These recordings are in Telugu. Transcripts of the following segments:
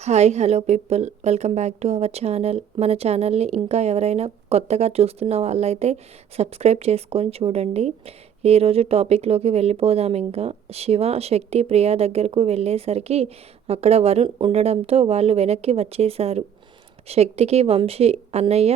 Hi hello people. Welcome back to our channel. మన ఛానల్ని ఇంకా ఎవరైనా కొత్తగా చూస్తున్న వాళ్ళైతే సబ్స్క్రైబ్ చేసుకొని చూడండి. ఈరోజు టాపిక్లోకి వెళ్ళిపోదాం ఇంకా. శివ శక్తి ప్రియా దగ్గరకు వెళ్ళేసరికి అక్కడ వరుణ్ ఉండడంతో వాళ్ళు వెనక్కి వచ్చేశారు. శక్తికి వంశీ అన్నయ్య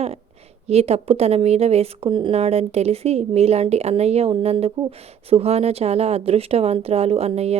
ఈ తప్పు తన మీద వేసుకున్నాడని తెలిసి మీలాంటి అన్నయ్య ఉన్నందుకు సుహాన చాలా అదృష్టవంతురాలు అన్నయ్య.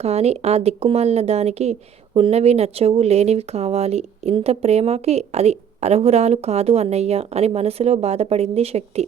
కానీ ఆ దిక్కుమాలిన దానికి ఉన్నవి నచ్చవు లేనివి కావాలి. ఇంత ప్రేమకి అది అర్హురాలు కాదు అన్నయ్య అని మనసులో బాధపడింది శక్తి.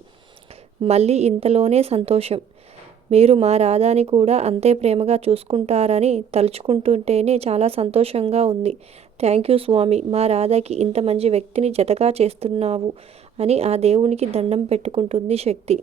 మళ్ళీ ఇంతలోనే సంతోషం. మీరు మా రాధాని కూడా అంతే ప్రేమగా చూసుకుంటారని తలుచుకుంటుంటేనే చాలా సంతోషంగా ఉంది. థ్యాంక్ యూ స్వామి. మా రాధకి ఇంత మంచి వ్యక్తిని జతగా చేస్తున్నావు అని ఆ దేవునికి దండం పెట్టుకుంటుంది శక్తి.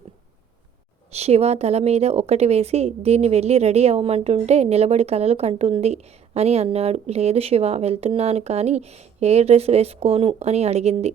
శివ తల మీద ఒకటి వేసి దీన్ని వెళ్ళి రెడీ అవ్వమంటుంటే నిలబడి కలలు కంటుంది అని అన్నాడు. లేదు శివ వెళ్తున్నాను కానీ ఏ డ్రెస్ వేసుకోను అని అడిగింది.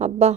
అబ్బా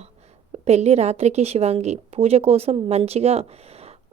పెళ్ళి రాత్రికి శివాంగి. పూజ కోసం మంచిగా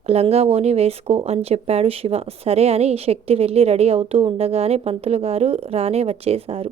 లంగా ఓని వేసుకో అని చెప్పాడు శివ. సరే అని శక్తి వెళ్ళి రెడీ అవుతూ ఉండగానే పంతులు గారు రానే వచ్చేశారు.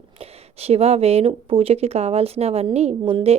శివ వేణు పూజకి కావాల్సినవన్నీ ముందే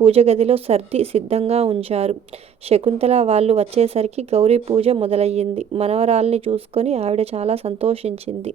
పూజ గదిలో సర్ది సిద్ధంగా ఉంచారు. శకుంతల వాళ్ళు వచ్చేసరికి గౌరీ పూజ మొదలయ్యింది. మనవరాల్ని చూసుకొని ఆవిడ చాలా సంతోషించింది.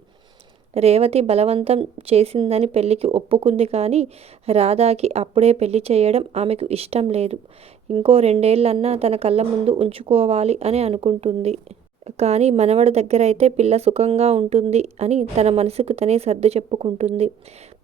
రేవతి బలవంతం చేసిందని పెళ్ళికి ఒప్పుకుంది కానీ రాధాకి అప్పుడే పెళ్ళి చేయడం ఆమెకు ఇష్టం లేదు. ఇంకో రెండేళ్ళన్నా తన కళ్ళ ముందు ఉంచుకోవాలి అని అనుకుంటుంది. కానీ మనవడి దగ్గర అయితే పిల్ల సుఖంగా ఉంటుంది అని తన మనసుకు తనే సర్దు చెప్పుకుంటుంది.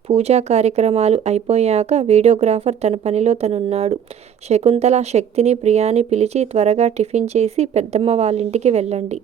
పూజా కార్యక్రమాలు అయిపోయాక వీడియోగ్రాఫర్ తన పనిలో తనున్నాడు. శకుంతల శక్తిని ప్రియాని పిలిచి త్వరగా టిఫిన్ చేసి పెద్దమ్మ వాళ్ళింటికి వెళ్ళండి.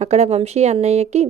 అక్కడ వంశీ అన్నయ్యకి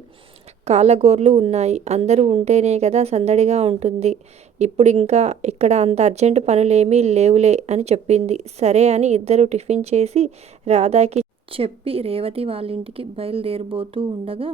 కాళ్ళగోర్లు ఉన్నాయి. అందరూ ఉంటేనే కదా సందడిగా ఉంటుంది. ఇప్పుడు ఇంకా ఇక్కడ అంత అర్జెంటు పనులేమీ లేవులే అని చెప్పింది. సరే అని ఇద్దరు టిఫిన్ చేసి రాధాకి చెప్పి రేవతి వాళ్ళింటికి బయలుదేరబోతూ ఉండగా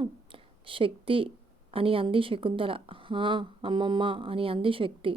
శక్తి అని అంది శకుంతల. హా అమ్మమ్మ అని అంది శక్తి.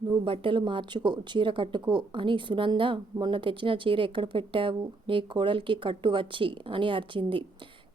నువ్వు బట్టలు మార్చుకో చీర కట్టుకో అని సునంద మొన్న తెచ్చిన చీర ఎక్కడ పెట్టావు? నీ కోడలికి కట్టు వచ్చి అని అరిచింది.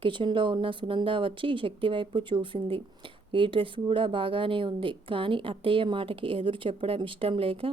కిచెన్లో ఉన్న సునంద వచ్చి శక్తి వైపు చూసింది. ఈ డ్రెస్ కూడా బాగానే ఉంది కానీ అత్తయ్య మాటకి ఎదురు చెప్పడం ఇష్టం లేక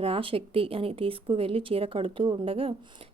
రా శక్తి అని తీసుకువెళ్ళి చీర కడుతూ ఉండగా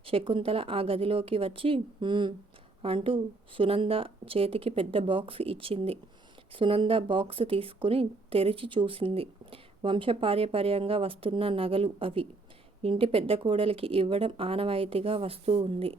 శకుంతల ఆ గదిలోకి వచ్చి అంటూ సునంద చేతికి పెద్ద బాక్స్ ఇచ్చింది. సునంద బాక్స్ తీసుకుని తెరిచి చూసింది. వంశపార్యపర్యంగా వస్తున్న నగలు అవి. ఇంటి పెద్ద కోడలికి ఇవ్వడం ఆనవాయితీగా వస్తూ ఉంది.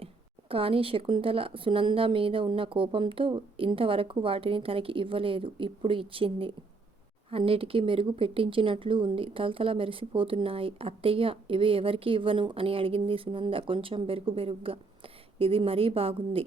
కానీ శకుంతల సునంద మీద ఉన్న కోపంతో ఇంతవరకు వాటిని తనకి ఇవ్వలేదు. ఇప్పుడు ఇచ్చింది. అన్నిటికీ మెరుగు పెట్టించినట్లు ఉంది. తలతల మెరిసిపోతున్నాయి. అత్తయ్య ఇవి ఎవరికి ఇవ్వను? అని అడిగింది సునంద కొంచెం బెరుగు బెరుగ్గా. ఇది మరీ బాగుంది.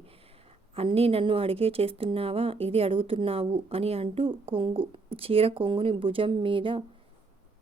అన్నీ నన్ను అడిగే చేస్తున్నావా? ఇది అడుగుతున్నావు అని అంటూ కొంగు చీర కొంగుని భుజం మీద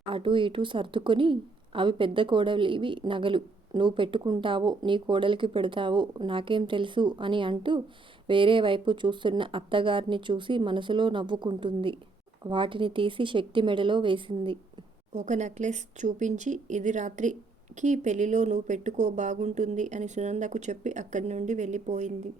అటు ఇటు సర్దుకొని అవి పెద్ద కోడలివి నగలు. నువ్వు పెట్టుకుంటావో నీ కోడలికి పెడతావో నాకేం తెలుసు అని అంటూ వేరే వైపు చూస్తున్న అత్తగారిని చూసి మనసులో నవ్వుకుంటుంది. వాటిని తీసి శక్తి మెడలో వేసింది. ఒక నెక్లెస్ చూపించి ఇది రాత్రికి పెళ్ళిలో నువ్వు పెట్టుకో బాగుంటుంది అని సునందకు చెప్పి అక్కడి నుండి వెళ్ళిపోయింది.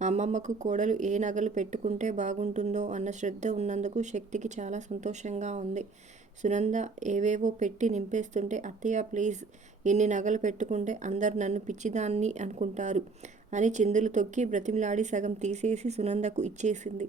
అమ్మమ్మకు కోడలు ఏ నగలు పెట్టుకుంటే బాగుంటుందో అన్న శ్రద్ధ ఉన్నందుకు శక్తికి చాలా సంతోషంగా ఉంది. సునంద ఏవేవో పెట్టి నింపేస్తుంటే అత్తయ్య ప్లీజ్ ఎన్ని నగలు పెట్టుకుంటే అందరు నన్ను పిచ్చిదాన్ని అనుకుంటారు అని చిందులు తొక్కి బ్రతిమిలాడి సగం తీసేసి సునందకు ఇచ్చేసింది.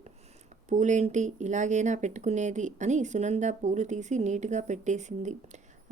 పూలేంటి? ఇలాగేనా పెట్టుకునేది? అని సునంద పూలు తీసి నీటుగా పెట్టేసింది.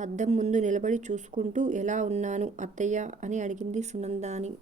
అద్దం ముందు నిలబడి చూసుకుంటూ ఎలా ఉన్నాను అత్తయ్య? అని అడిగింది సునందాని.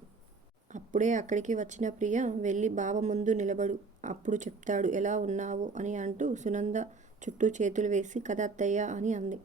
అప్పుడే అక్కడికి వచ్చిన ప్రియ వెళ్ళి బావ ముందు నిలబడు. అప్పుడు చెప్తాడు ఎలా ఉన్నావు అని అంటూ సునంద చుట్టూ చేతులు వేసి కథ అత్తయ్య అని అంది.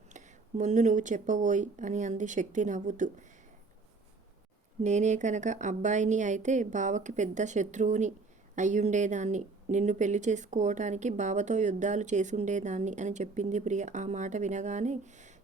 ముందు నువ్వు చెప్పబోయి అని అంది శక్తి నవ్వుతూ. నేనే కనుక అబ్బాయిని అయితే బావకి పెద్ద శత్రువుని అయ్యుండేదాన్ని. నిన్ను పెళ్ళి చేసుకోవటానికి బావతో యుద్ధాలు చేసుండేదాన్ని అని చెప్పింది ప్రియ. ఆ మాట వినగానే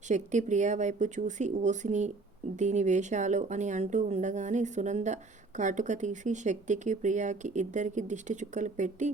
శక్తి ప్రియా వైపు చూసి ఓసిని దీని వేషాలు అని అంటూ ఉండగానే సునంద కాటుక తీసి శక్తికి ప్రియాకి ఇద్దరికి దిష్టి చుక్కలు పెట్టి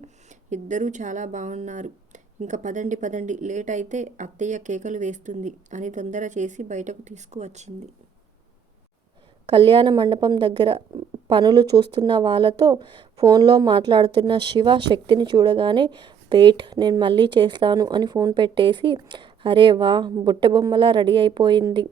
ఇద్దరూ చాలా బాగున్నారు ఇంకా పదండి పదండి. లేట్ అయితే అత్తయ్య కేకలు వేస్తుంది అని తొందర చేసి బయటకు తీసుకువచ్చింది. కళ్యాణ మండపం దగ్గర పనులు చూస్తున్న వాళ్ళతో ఫోన్లో మాట్లాడుతున్న శివ శక్తిని చూడగానే వెయిట్ నేను మళ్ళీ చేస్తాను అని ఫోన్ పెట్టేసి అరే వా బుట్టబొమ్మలా రెడీ అయిపోయింది.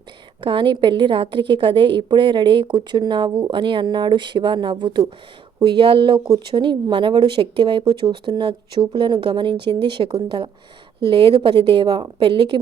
కానీ పెళ్ళి రాత్రికి కదే ఇప్పుడే రెడీ అయి కూర్చున్నావు అని అన్నాడు శివ నవ్వుతూ. ఉయ్యాల్లో కూర్చొని మనవడు శక్తి వైపు చూస్తున్న చూపులను గమనించింది శకుంతల. లేదు పతిదేవా పెళ్ళికి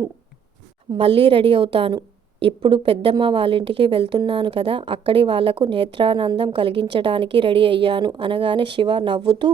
మళ్ళీ రెడీ అవుతాను. ఇప్పుడు పెద్దమ్మ వాళ్ళింటికి వెళ్తున్నాను కదా అక్కడి వాళ్ళకు నేత్రానందం కలిగించడానికి రెడీ అయ్యాను అనగానే శివ నవ్వుతూ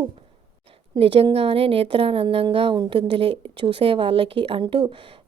నిజంగానే నేత్రానందంగా ఉంటుందిలే చూసే వాళ్ళకి అంటూ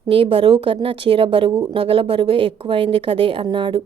నీ బరువు కన్నా చీర బరువు నగల బరువే ఎక్కువైంది కదే అన్నాడు.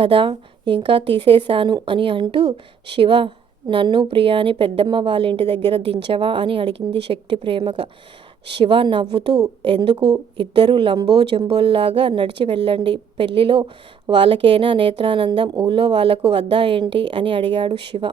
కదా ఇంకా తీసేశాను అని అంటూ శివ నన్ను ప్రియాని పెద్దమ్మ వాళ్ళ ఇంటి దగ్గర దించవా అని అడిగింది శక్తి ప్రేమగా. శివ నవ్వుతూ ఎందుకు? ఇద్దరు లంబో జంబోల్లాగా నడిచి వెళ్ళండి. పెళ్ళిలో వాళ్ళకేనా నేత్రానందం? ఊళ్ళో వాళ్ళకు వద్దా ఏంటి? అని అడిగాడు శివ.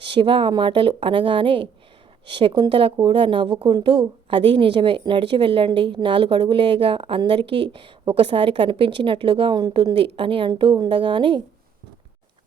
శివ ఆ మాటలు అనగానే శకుంతల కూడా నవ్వుకుంటూ అది నిజమే నడిచి వెళ్ళండి. నాలుగు అడుగులేగా అందరికీ ఒకసారి కనిపించినట్లుగా ఉంటుంది అని అంటూ ఉండగానే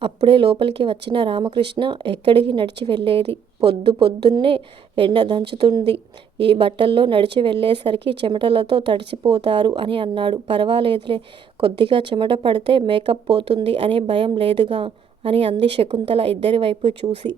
అప్పుడే లోపలికి వచ్చిన రామకృష్ణ ఎక్కడికి నడిచి వెళ్ళేది? పొద్దు పొద్దున్నే ఎండ దంచుతుంది. ఈ బట్టల్లో నడిచి వెళ్ళేసరికి చెమటలతో తడిసిపోతారు అని అన్నాడు. పర్వాలేదులే కొద్దిగా చెమట పడితే మేకప్ పోతుంది అనే భయం లేదుగా. అని అంది శకుంతల ఇద్దరి వైపు చూసి.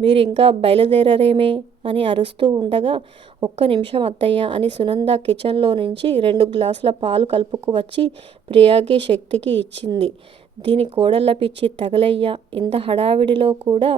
మీరింకా బయలుదేరరేమే? అని అరుస్తూ ఉండగా ఒక్క నిమిషం అత్తయ్య అని సునంద కిచెన్లో నుంచి రెండు గ్లాసుల పాలు కలుపుకు వచ్చి ప్రియాకి శక్తికి ఇచ్చింది. దీని కోడళ్ళ పిచ్చి తగలయ్యా. ఇంత హడావిడిలో కూడా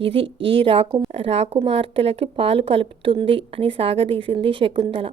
ఇది ఈ రాకు రాకుమార్తెలకి పాలు కలుపుతుంది అని సాగదీసింది శకుంతల.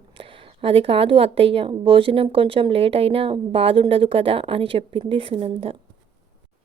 అది కాదు అత్తయ్య. భోజనం కొంచెం లేట్ అయినా బాధుండదు కదా అని చెప్పింది సునంద.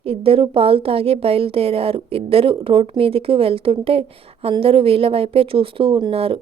ఇద్దరూ పాలు తాగి బయలుదేరారు. ఇద్దరు రోడ్ మీదకి వెళ్తుంటే అందరూ వీళ్ళ వైపే చూస్తూ ఉన్నారు.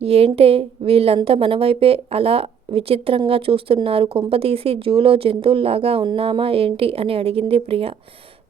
ఏంటే? వీళ్ళంతా మన వైపే అలా విచిత్రంగా చూస్తున్నారు. కొంపదీసి జూలో జంతువుల్లాగా ఉన్నామా ఏంటి? అని అడిగింది ప్రియ.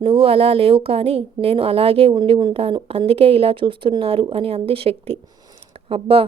నువ్వు అలా లేవు కానీ నేను అలాగే ఉండి ఉంటాను. అందుకే ఇలా చూస్తున్నారు అని అంది శక్తి. అబ్బా!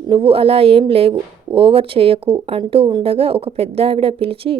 నువ్వు అలా ఏం లేవు. ఓవర్ చేయకు అంటూ ఉండగా ఒక పెద్దావిడ పిలిచి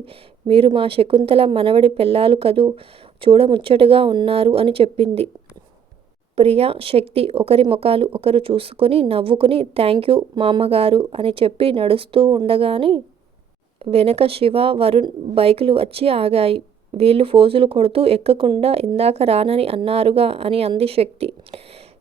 మీరు మా శకుంతల మనవడి పెళ్ళాలు కదూ? చూడముచ్చటగా ఉన్నారు అని చెప్పింది. ప్రియ శక్తి ఒకరి ముఖాలు ఒకరు చూసుకొని నవ్వుకుని థ్యాంక్ యూ మామగారు అని చెప్పి నడుస్తూ ఉండగానే వెనక శివ వరుణ్ బైకులు వచ్చి ఆగాయి. వీళ్ళు ఫోజులు కొడుతూ ఎక్కకుండా ఇందాక రానని అన్నారుగా అని అంది శక్తి.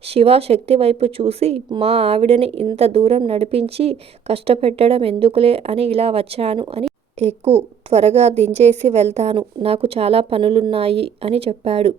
శివ శక్తి వైపు చూసి మా ఆవిడని ఇంత దూరం నడిపించి కష్టపెట్టడం ఎందుకులే అని ఇలా వచ్చాను అని ఎక్కు త్వరగా దించేసి వెళ్తాను. నాకు చాలా పనులున్నాయి అని చెప్పాడు.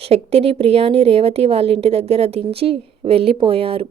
శక్తిని ప్రియాని రేవతి వాళ్ళింటి దగ్గర దించి వెళ్ళిపోయారు.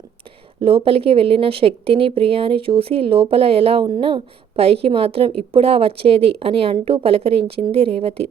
లోపలికి వెళ్ళిన శక్తిని ప్రియాని చూసి లోపల ఎలా ఉన్నా పైకి మాత్రం ఇప్పుడా వచ్చేది అని అంటూ పలకరించింది రేవతి.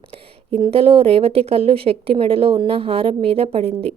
ఇంతలో రేవతి కళ్ళు శక్తి మెడలో ఉన్న హారం మీద పడింది.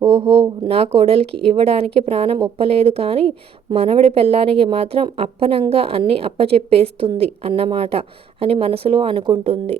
ఓహో నా కోడలికి ఇవ్వడానికి ప్రాణం ఒప్పలేదు కానీ మనవడి పెళ్ళానికి మాత్రం అప్పనంగా అన్నీ అప్పచెప్పేస్తుంది అన్నమాట అని మనసులో అనుకుంటుంది.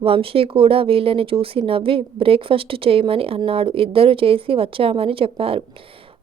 వంశీ కూడా వీళ్ళని చూసి నవ్వి బ్రేక్ఫాస్ట్ చేయమని అన్నాడు. ఇద్దరు చేసి వచ్చామని చెప్పారు.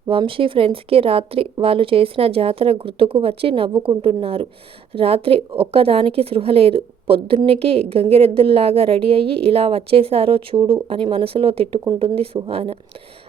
వంశీ ఫ్రెండ్స్కి రాత్రి వాళ్ళు చేసిన జాతర గుర్తుకు వచ్చి నవ్వుకుంటున్నారు. రాత్రి ఒక్కదానికి సృహ లేదు. పొద్దున్నికి గంగిరెద్దుల్లాగా రెడీ అయ్యి ఇలా వచ్చేసారో చూడు అని మనసులో తిట్టుకుంటుంది సుహాన.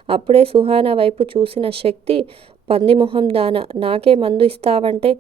అప్పుడే సుహాన వైపు చూసిన శక్తి పందిమొహం దాన నాకే మందు ఇస్తావంటే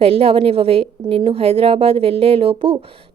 పెళ్ళి అవనివ్వవే నిన్ను హైదరాబాద్ వెళ్ళేలోపు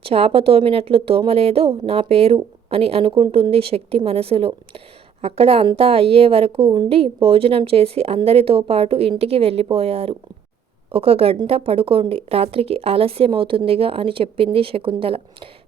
చాప తోమినట్లు తోమలేదో నా పేరు అని అనుకుంటుంది శక్తి మనసులో. అక్కడ అంతా అయ్యే వరకు ఉండి భోజనం చేసి అందరితో పాటు ఇంటికి వెళ్ళిపోయారు. ఒక గంట పడుకోండి రాత్రికి ఆలస్యం అవుతుందిగా అని చెప్పింది శకుంతల.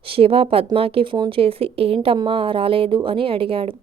శివ పద్మాకి ఫోన్ చేసి ఏంటమ్మా రాలేదు అని అడిగాడు.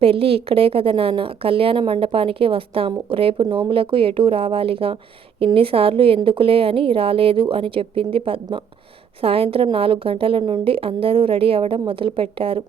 పెళ్ళి ఇక్కడే కదా నాన్న కళ్యాణ మండపానికి వస్తాము. రేపు నోములకు ఎటూ రావాలిగా. ఇన్నిసార్లు ఎందుకులే అని రాలేదు అని చెప్పింది పద్మ. సాయంత్రం నాలుగు గంటల నుండి అందరూ రెడీ అవ్వడం మొదలుపెట్టారు.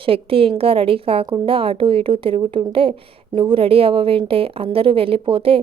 శక్తి ఇంకా రెడీ కాకుండా అటూ ఇటూ తిరుగుతుంటే నువ్వు రెడీ అవ్వవేంటే? అందరూ వెళ్ళిపోతే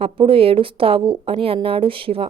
అప్పుడు ఏడుస్తావు అని అన్నాడు శివ.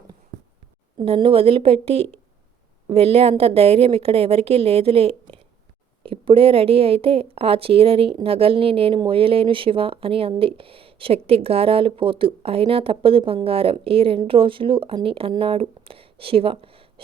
నన్ను వదిలిపెట్టి వెళ్ళే అంత ధైర్యం ఇక్కడ ఎవరికీ లేదులే. ఇప్పుడే రెడీ అయితే ఆ చీరని నగల్ని నేను మోయలేను శివ అని అంది. శక్తి గారాలు పోతూ అయినా తప్పదు బంగారం ఈ రెండు రోజులు అని అన్నాడు శివ.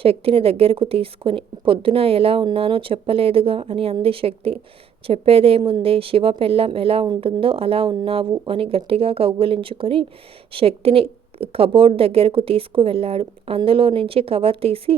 శక్తిని దగ్గరకు తీసుకొని పొద్దున ఎలా ఉన్నానో చెప్పలేదుగా అని అంది శక్తి. చెప్పేదేముందే శివ పెళ్ళం ఎలా ఉంటుందో అలా ఉన్నావు అని గట్టిగా కౌగులించుకొని శక్తిని కబోర్డ్ దగ్గరకు తీసుకువెళ్ళాడు అందులో నుంచి కవర్ తీసి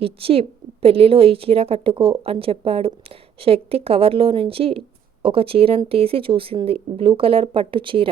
ఇచ్చి పెళ్ళిలో ఈ చీర కట్టుకో అని చెప్పాడు. శక్తి కవర్లో నుంచి ఒక చీరను తీసి చూసింది. బ్లూ కలర్ పట్టు చీర.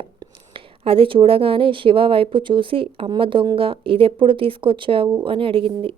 అది చూడగానే శివ వైపు చూసి అమ్మ దొంగ ఇదెప్పుడు తీసుకొచ్చావు అని అడిగింది.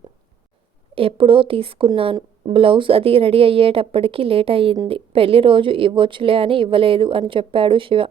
ఎప్పుడో తీసుకున్నాను. బ్లౌజ్ అది రెడీ అయ్యేటప్పటికి లేట్ అయ్యింది. పెళ్ళి రోజు ఇవ్వొచ్చులే అని ఇవ్వలేదు అని చెప్పాడు శివ.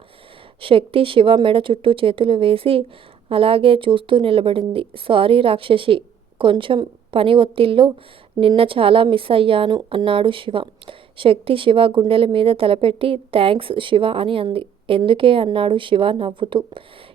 శక్తి శివ మెడ చుట్టూ చేతులు వేసి అలాగే చూస్తూ నిలబడింది. సారీ రాక్షసి కొంచెం పని ఒత్తిల్లో నిన్న చాలా మిస్ అయ్యాను అన్నాడు శివ. శక్తి శివ గుండెల మీద తలపెట్టి థ్యాంక్స్ శివ అని అంది. ఎందుకే అన్నాడు శివ నవ్వుతూ.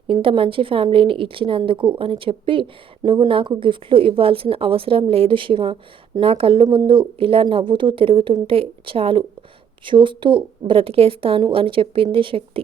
ఇంత మంచి ఫ్యామిలీని ఇచ్చినందుకు అని చెప్పి నువ్వు నాకు గిఫ్ట్లు ఇవ్వాల్సిన అవసరం లేదు శివ. నా కళ్ళు ముందు ఇలా నవ్వుతూ తిరుగుతుంటే చాలు. చూస్తూ బ్రతికేస్తాను అని చెప్పింది శక్తి.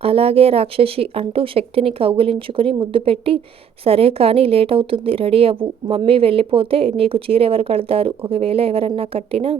అలాగే రాక్షసి అంటూ శక్తిని కౌగిలించుకుని ముద్దు పెట్టి సరే కానీ లేట్ అవుతుంది రెడీ అవ్వు. మమ్మీ వెళ్ళిపోతే నీకు చీర ఎవరు కడతారు? ఒకవేళ ఎవరన్నా కట్టినా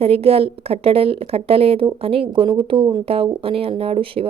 సరిగ్గా కట్టడ కట్టలేదు అని గొనుగుతూ ఉంటావు అని అన్నాడు శివ.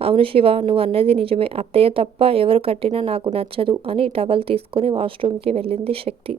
అవును శివ నువ్వు అన్నది నిజమే. అత్తయ్య తప్ప ఎవరు కట్టినా నాకు నచ్చదు అని టవల్ తీసుకొని వాష్రూమ్కి వెళ్ళింది శక్తి.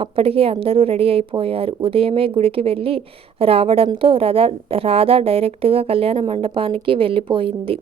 అప్పటికే అందరూ రెడీ అయిపోయారు. ఉదయమే గుడికి వెళ్ళి రావడంతో రథ రాధ డైరెక్ట్గా కళ్యాణ మండపానికి వెళ్ళిపోయింది.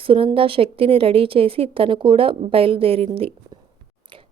సునంద శక్తిని రెడీ చేసి తను కూడా బయలుదేరింది.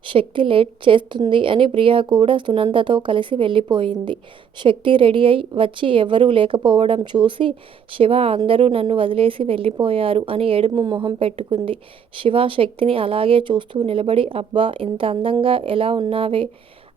శక్తి లేట్ చేస్తుంది అని ప్రియా కూడా సునందతో కలిసి వెళ్ళిపోయింది. శక్తి రెడీ అయి వచ్చి ఎవరూ లేకపోవడం చూసి శివ అందరూ నన్ను వదిలేసి వెళ్ళిపోయారు అని ఏడుపు మొహం పెట్టుకుంది. శివ శక్తిని అలాగే చూస్తూ నిలబడి అబ్బా ఇంత అందంగా ఎలా ఉన్నావే?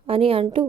అని అంటూ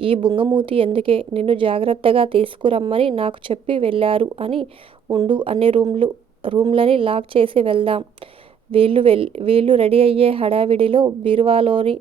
ఈ బుంగమూతి ఎందుకే? నిన్ను జాగ్రత్తగా తీసుకురమ్మని నాకు చెప్పి వెళ్ళారు అని ఉండు అన్ని రూమ్లు రూమ్లని లాక్ చేసి వెళ్దాం. వీళ్ళు వెల్ వీళ్ళు రెడీ అయ్యే హడావిడిలో బీరువాలోని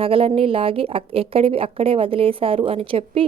నగలన్నీ లాగి ఎక్కడివి అక్కడే వదిలేశారు అని చెప్పి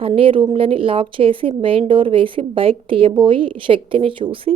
అన్ని రూమ్లని లాక్ చేసి మెయిన్ డోర్ వేసి బైక్ తీయబోయి శక్తిని చూసి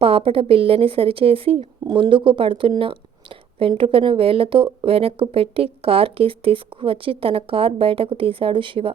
పాపట బిల్లని సరిచేసి ముందుకు పడుతున్న వెంట్రుకను వేళ్ళతో వెనక్కు పెట్టి కార్ కీస్ తీసుకువచ్చి తన కార్ బయటకు తీశాడు శివ.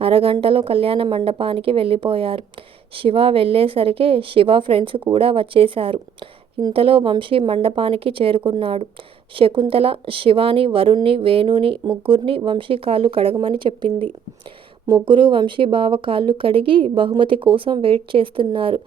అరగంటలో కళ్యాణ మండపానికి వెళ్ళిపోయారు. శివ వెళ్ళేసరికే శివ ఫ్రెండ్స్ కూడా వచ్చేశారు. ఇంతలో వంశీ మండపానికి చేరుకున్నాడు. శకుంతల శివాని వరుణ్ణి వేణుని ముగ్గురిని వంశీ కాళ్ళు కడగమని చెప్పింది. ముగ్గురు వంశీ బావ కాళ్ళు కడిగి బహుమతి కోసం వెయిట్ చేస్తున్నారు.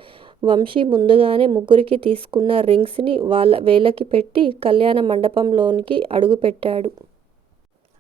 వంశీ ముందుగానే ముగ్గురికి తీసుకున్న రింగ్స్ని వాళ్ళ వేలకి పెట్టి కళ్యాణ మండపంలోనికి అడుగుపెట్టాడు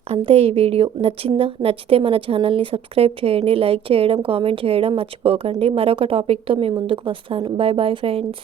అంతే ఈ వీడియో. నచ్చిందా? నచ్చితే మన ఛానల్ని సబ్స్క్రైబ్ చేయండి. లైక్ చేయడం కామెంట్ చేయడం మర్చిపోకండి. మరొక టాపిక్తో మీ ముందుకు వస్తాను. Bye bye friends.